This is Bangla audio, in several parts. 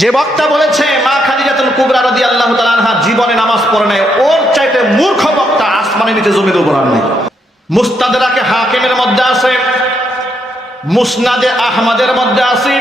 যে বক্তা বলেছে, মা খাদিজাতুল কুবরা তাআলা আনহা জীবনে নামাজ পড়ে নাই, ওর চাইতে মূর্খ বক্তা আসমানের নিচে জমির উপর আর নেই মুস্তাদরাকে হাকিমের মধ্যে আছে, মুসনাদে আহমদের মধ্যে আছে,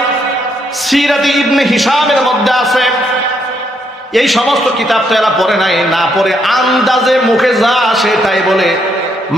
সিরাতি ইবনে হিসামের মধ্যে আছে। এই সমস্ত কিতাব তো এরা পড়ে নাই, না পড়ে আন্দাজে মুখে যা আসে তাই বলে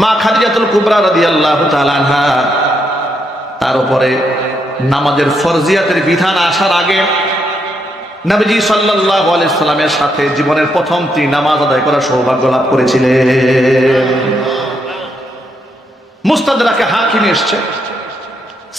মা খাদিজাতুল কুবরা রাদিয়াল্লাহু তাআলা আনহা তার উপরে নামাজের ফরজিয়াতের বিধান আসার আগে নবীজি সাল্লাল্লাহু আলাইহি সাল্লামের সাথে জীবনের প্রথম তিনি নামাজ আদায় করার সৌভাগ্য লাভ করেছিলেন। মুস্তাদরাকে হাকিম এসছে।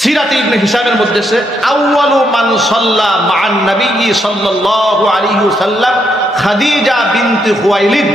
সিরাত ইবনে হিসাবের মধ্যে সে আউয়ালু মান সাল্লা মান নবী সাল্লাল্লাহু আলাইহি ওয়াসাল্লাম খাদিজা বিনতে খুয়াইলিদ।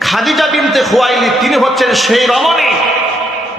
খাদিজা বিনতে খুয়াইলিদ, তিনি হচ্ছেন সেই রমণী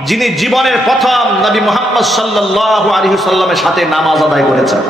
যিনি জীবনের প্রথম নবী মোহাম্মদ সাল্লাল্লাহু আলাইহি সাল্লামের সাথে নামাজ আদায় করেছেন।